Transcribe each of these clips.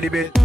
Dirty bit.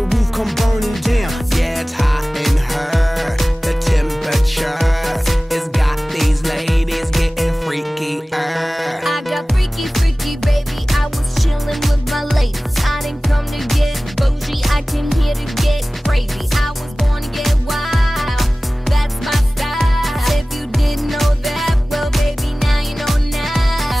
Came here to get crazy. I was born to get wild. That's my style. If you didn't know that, well, baby, now you know now.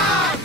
I'm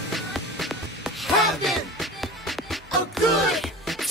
having a good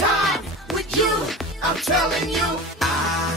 time with you. I'm telling you. I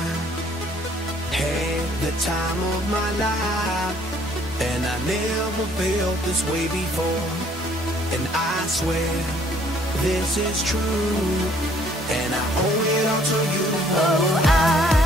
had the time of my life, and I never felt this way before. And I swear this is true, and I owe it all to you. Oh, I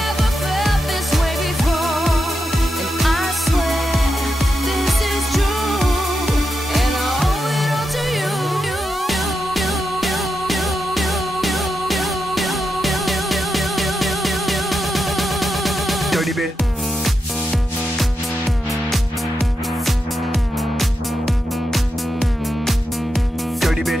Bit.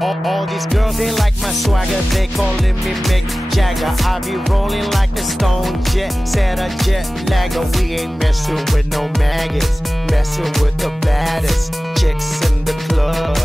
All, all these girls, they like my swagger. They calling me Mick Jagger. I be rolling like a stone jet, set a jet lagger. We ain't messing with no maggots, messing with the baddest chicks in the club.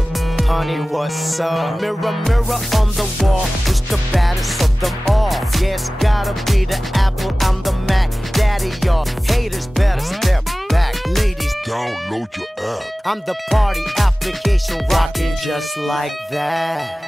Honey, what's up? Mirror, mirror on the wall, who's the baddest of them all? Yeah, it's gotta be the Apple, I'm the Mac. Daddy, y'all haters better step back. Ladies, Download your app. I'm the party application rocking just like that.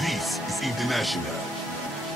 This is International.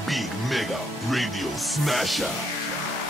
Big Mega Radio Smasher.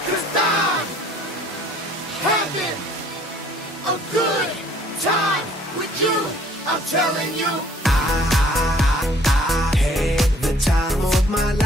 Cause I'm having a good time with you. I'm telling you. I, I, I, I had the time of my life,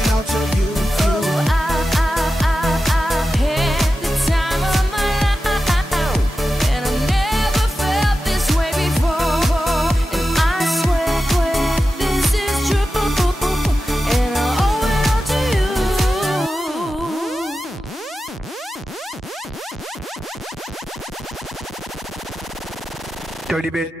Dirty bit.